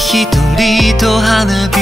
一人と花火。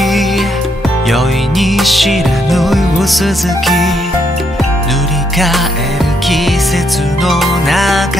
酔いに知らぬ薄月。塗り替える季節の中。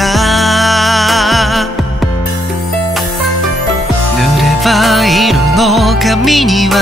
濡れば色の髪には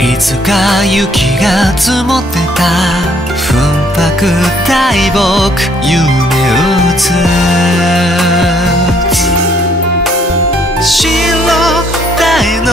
いつか雪が積もってた。奮発大木夢打つ。白前の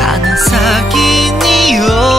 鼻先にお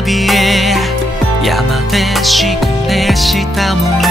花火へ山でしぐれした燃え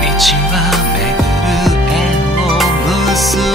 道は巡る縁を結ぶ。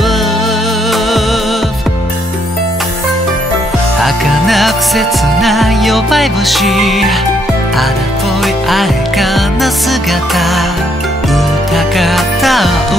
儚く切な弱い星荒っぽいあれかな姿。疑った浮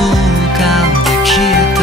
かんで消えた。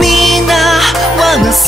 皆はなす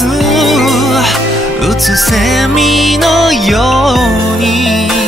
うつせみのように